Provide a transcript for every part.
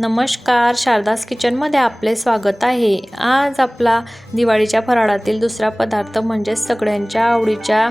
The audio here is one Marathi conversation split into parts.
नमस्कार शारदास किचनमध्ये आपले स्वागत आहे. आज आपला दिवाळीच्या फराळातील दुसरा पदार्थ म्हणजे सगळ्यांच्या आवडीच्या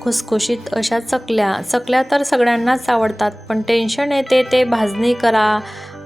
खुसखुशीत अशा चकल्या. चकल्या तर सगळ्यांनाच आवडतात पण टेन्शन येते ते भाजणी करा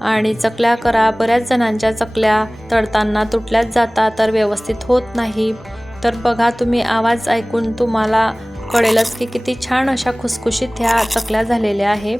आणि चकल्या करा. बऱ्याच जणांच्या चकल्या तळताना तुटल्याच जातात तर व्यवस्थित होत नाही. तर बघा तुम्ही आवाज ऐकून तुम्हाला कळेलच की किती छान अशा खुसखुशीत ह्या चकल्या झालेल्या आहे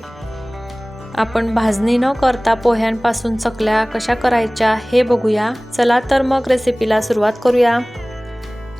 आपण भाजणी न करता पोह्यांपासून चकल्या कशा करायच्या हे बघूया. चला तर मग रेसिपीला सुरुवात करूया.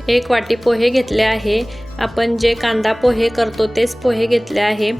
एक वाटी पोहे घेतले आहे. आपण जे कांदा पोहे करतो तेच पोहे घेतले आहे.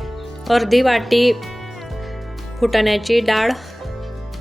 अर्धी वाटी फुटाण्याची डाळ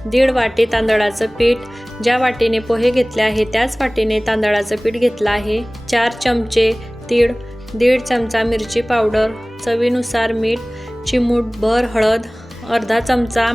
दीड वाटी तांदळाचं पीठ ज्या वाटीने पोहे घेतले आहे त्याच वाटीने तांदळाचं पीठ घेतलं आहे. चार चमचे तीळ दीड चमचा मिरची पावडर चवीनुसार मीठ चिमूटभर हळद अर्धा चमचा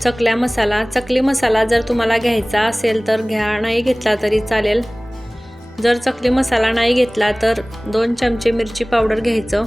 चकल्या मसाला. चकली मसाला जर तुम्हाला घ्यायचा असेल तर घ्या. नाही घेतला तरी चालेल. जर चकली मसाला नाही घेतला तर दोन चमचे मिरची पावडर घ्यायचं.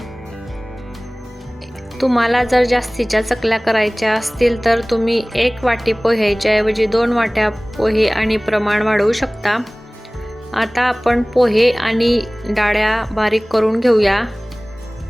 तुम्हाला जर जास्तीच्या चकल्या करायच्या असतील तर तुम्ही एक वाटी पोह्याच्याऐवजी दोन वाट्या पोहे आणि प्रमाण वाढवू शकता. आता आपण पोहे आणि डाळ्या बारीक करून घेऊया.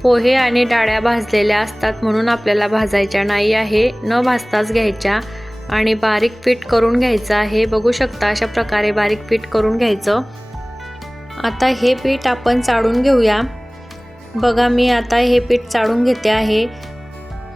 पोहे आणि डाळ्या भाजलेल्या असतात म्हणून आपल्याला भाजायच्या नाही आहे. न भाजताच घ्यायच्या आणि बारीक पीठ करून घ्यायचं आहे. बघू शकता अशा प्रकारे बारीक पीठ करून घ्यायचं. आता हे पीठ आपण चाळून घेऊया. बघा मी आता हे पीठ चाळून घेते आहे.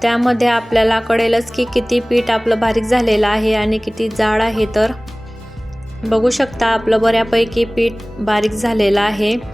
त्यामध्ये आपल्याला कळेलच की किती पीठ आपलं बारीक झालेलं आहे आणि किती जाड आहे तर. बघू शकता आपलं बऱ्यापैकी पीठ बारीक झालेलं आहे.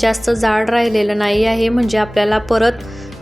जास्त जाड राहिलेलं नाही आहे म्हणजे आपल्याला परत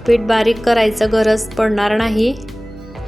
पीठ बारीक करायचं गरज पडणार नाही.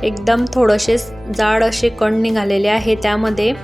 एकदम थोडेसे जाड असे कण निघालेले आहे त्यामध्ये.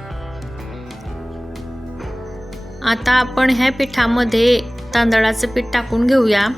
आता आपण ह्या पिठामध्ये तांदळाचं पीठ टाकून घेऊया.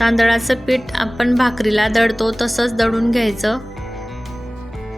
तांदळाचं पीठ आपण भाकरीला दळतो तसंच दळून घ्यायचं.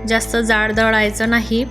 जास्त जाड दळायचं नाही.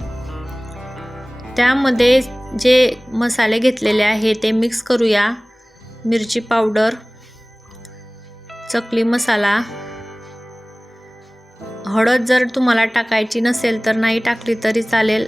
त्यामध्ये जे मसाले घेतलेले आहे ते मिक्स करूया. मिरची पावडर चकली मसाला. हळद जर तुम्हाला टाकायची नसेल तर नाही टाकली तरी चालेल.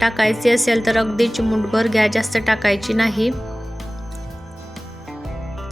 टाकायची असेल तर अगदी चिमूटभर घ्या जास्त टाकायची नाही.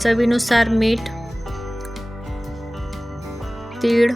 चवीनुसार मीठ तीळ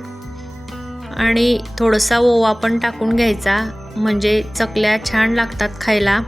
आणि थोडासा ओवा पण टाकून घ्यायचा. म्हणजे चकल्या छान लागतात खायला.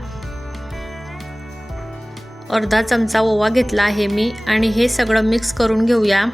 अर्धा चमचा ओवा घेतला आहे मी आणि हे सगळं मिक्स करून घेऊया.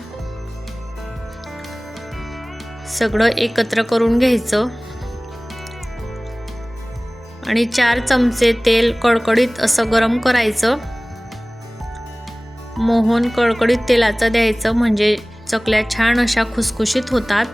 सगळं एकत्र करून घ्यायचं. आणि चार चमचे तेल कडकडीत असं गरम करायचं. मोहन कडकडीत तेलाचं द्यायचं म्हणजे चकल्या छान अशा खुसखुशीत होतात.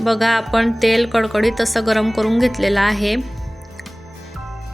बघा आपण तेल कडकडीत असं गरम करून घेतलेलं आहे.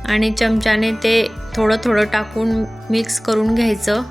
आणि चमच्याने ते थोडं थोडं टाकून मिक्स करून घ्यायचं.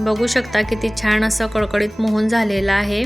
बघू शकता किती छान असं कडकडीत मोहन झालेलं आहे.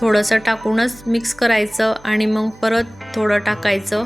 थोडंसं टाकूनच मिक्स करायचं आणि मग परत थोडं टाकायचं.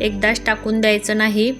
एकदाच टाकून द्यायचं नाही.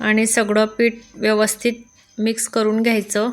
आणि सगळं पीठ व्यवस्थित मिक्स करून घ्यायचं.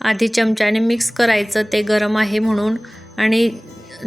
आधी चमच्याने मिक्स करायचं ते गरम आहे म्हणून. आणि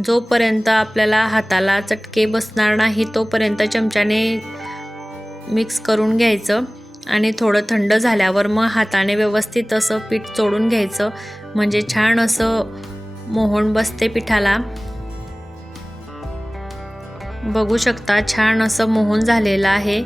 जोपर्यंत आपल्याला हाताला चटके बसणार नाही तोपर्यंत चमच्याने मिक्स करून घ्यायचं आणि थोडं थंड झाल्यावर मग हाताने व्यवस्थित असं पीठ चोडून घ्यायचं. म्हणजे छान असं मोहन बसते पिठाला. बघू शकता छान असं मोहन झालेलं आहे.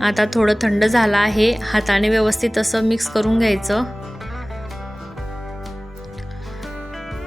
आता थोडं थंड झालं आहे. हाताने व्यवस्थित असं मिक्स करून घ्यायचं.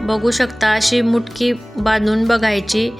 बघू शकता अशी मुटकी बांधून बघायची.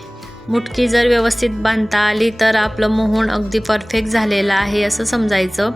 मुटकी जर व्यवस्थित बांधता आली तर आपलं मोहन अगदी परफेक्ट झालेलं आहे असं समजायचं.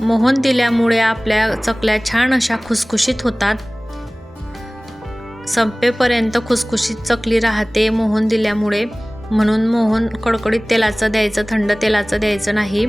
मोहन दिल्यामुळे आपल्या चकल्या छान अशा खुसखुशीत होतात. संपेपर्यंत खुसखुशीत चकली राहते मोहन दिल्यामुळे. म्हणून मोहन कडकडीत तेलाचं द्यायचं थंड तेलाचं द्यायचं नाही.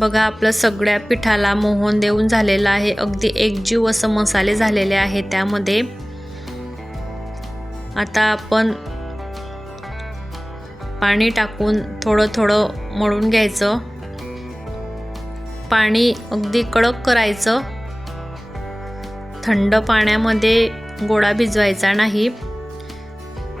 बघा आपलं सगळ्या पिठाला मोहन देऊन झालेलं आहे. अगदी एकजीव असं मसाले झालेले आहे त्यामध्ये. आता आपण पाणी टाकून थोडं थोडं मळून घ्यायचं. पाणी अगदी कडक करायचं. थंड पाण्यामध्ये गोळा भिजवायचा नाही.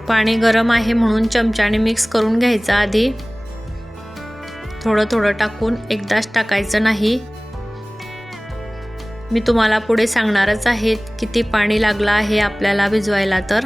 पाणी गरम आहे म्हणून चमच्याने मिक्स करून घ्यायचा आधी. थोडं थोडं टाकून एकदाच टाकायचं नाही. मी तुम्हाला पुढे सांगणारच आहे किती पाणी लागलं आहे आपल्याला भिजवायला तर.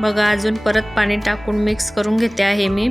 बघा अजून परत पाणी टाकून मिक्स करून घेते आहे मी.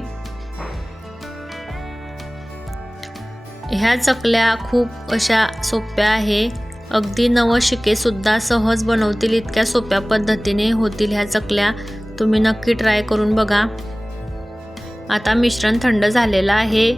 ह्या चकल्या खूप अशा सोप्या आहे. अगदी नवशिकेसुद्धा सहज बनवतील इतक्या सोप्या पद्धतीने होतील ह्या चकल्या. तुम्ही नक्की ट्राय करून बघा. आता मिश्रण थंड झालेलं आहे.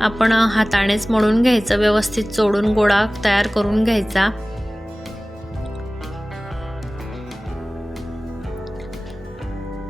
आपण हातानेच मळून घ्यायचं व्यवस्थित चोडून गोळा तयार करून घ्यायचा.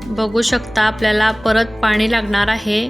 बघू शकता आपल्याला परत पाणी लागणार आहे.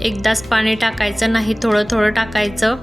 एकदाच पाणी टाकायचं नाही थोडं थोडं टाकायचं.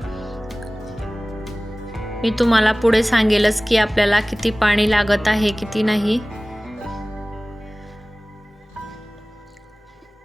मी तुम्हाला पुढे सांगेलच की आपल्याला किती पाणी लागत आहे किती नाही.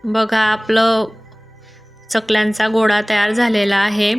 बघा आपलं चकल्यांचा गोळा तयार झालेला आहे.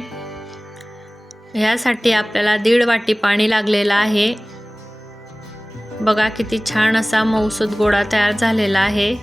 ह्यासाठी आपल्याला दीड वाटी पाणी लागलेलं आहे. बघा किती छान असा मऊसूद गोळा तयार झालेला आहे.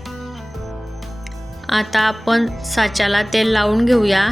आता आपण साच्याला तेल लावून घेऊया.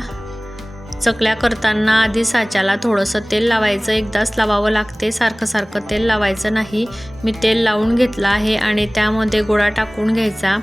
चकल्या करताना आधी साच्याला थोडंसं तेल लावायचं. एकदाच लावावं लागते. सारखं सारखं तेल लावायचं नाही. मी तेल लावून घेतलं आहे आणि त्यामध्ये गोळा टाकून घ्यायचा.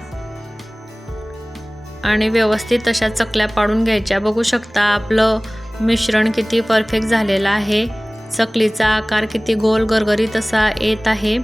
आणि व्यवस्थित अशा चकल्या पाडून घ्यायच्या. बघू शकता आपलं मिश्रण किती परफेक्ट झालेलं आहे. चकलीचा आकार किती गोल गरगरीत असा येत आहे.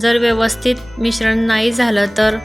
जर व्यवस्थित मिश्रण नाही झालं तर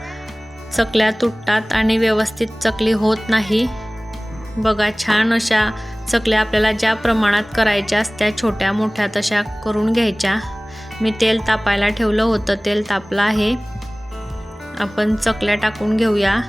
चकल्या तुटतात आणि व्यवस्थित चकली होत नाही. बघा छान अशा चकल्या आपल्याला ज्या प्रमाणात करायच्या असत्या छोट्या मोठ्या तशा करून घ्यायच्या. मी तेल तापायला ठेवलं होतं तेल तापलं आहे. आपण चकल्या टाकून घेऊया.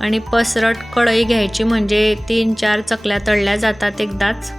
आणि पसरट कढई घ्यायची म्हणजे तीन चार चकल्या तळल्या जातात एकदाच.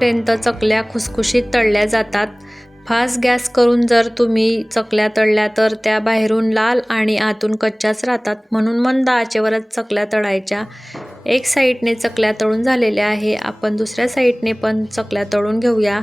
पर्यंत चकल्या खुसखुशीत तळल्या जातात. फास्ट गॅस करून जर तुम्ही चकल्या तळल्या तर त्या बाहेरून लाल आणि आतून कच्च्याच राहतात. म्हणून मंद आचेवरच चकल्या तळायच्या. एक साईडने चकल्या तळून झालेल्या आहे. आपण दुसऱ्या साईडने पण चकल्या तळून घेऊया.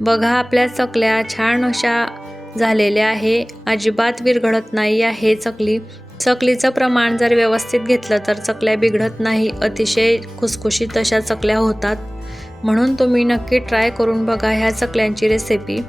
बघा आपल्या चकल्या छान अशा झालेले आहे. अजिबात विरघळत नाही आहे चकली. चकलीचं प्रमाण जर व्यवस्थित घेतलं तर चकल्या बिघडत नाही. अतिशय खुसखुशीत अशा चकल्या होतात. म्हणून तुम्ही नक्की ट्राय करून बघा ह्या चकल्यांची रेसिपी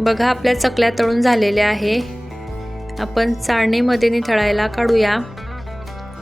बघा आपल्या चकल्या तळून झालेल्या आहे. आपण चाळणीमध्ये निथळायला काढूया.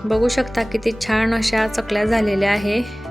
बघू शकता किती छान अशा चकल्या झालेल्या आहे.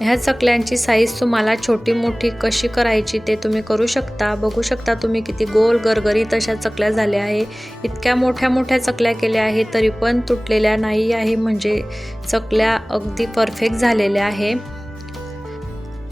ह्या चकल्यांची साईज तुम्हाला छोटी मोठी कशी करायची ते तुम्ही करू शकता. बघू शकता तुम्ही किती गोल गरगरीत अशा चकल्या झाल्या आहे. इतक्या मोठ्या मोठ्या चकल्या केल्या आहे तरी पण तुटलेल्या नाही आहे. म्हणजे चकल्या अगदी परफेक्ट झालेल्या आहे.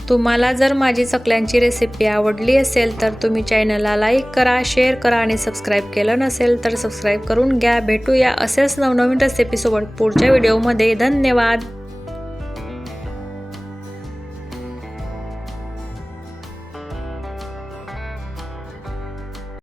तुम्हाला जर माझी चकल्यांची रेसिपी आवडली असेल तर तुम्ही चॅनलला लाईक करा शेअर करा आणि सबस्क्राईब केलं नसेल तर सबस्क्राईब करून घ्या. भेटूया असेच नवनवीन रेसिपीसोबत पुढच्या व्हिडिओमध्ये धन्यवाद!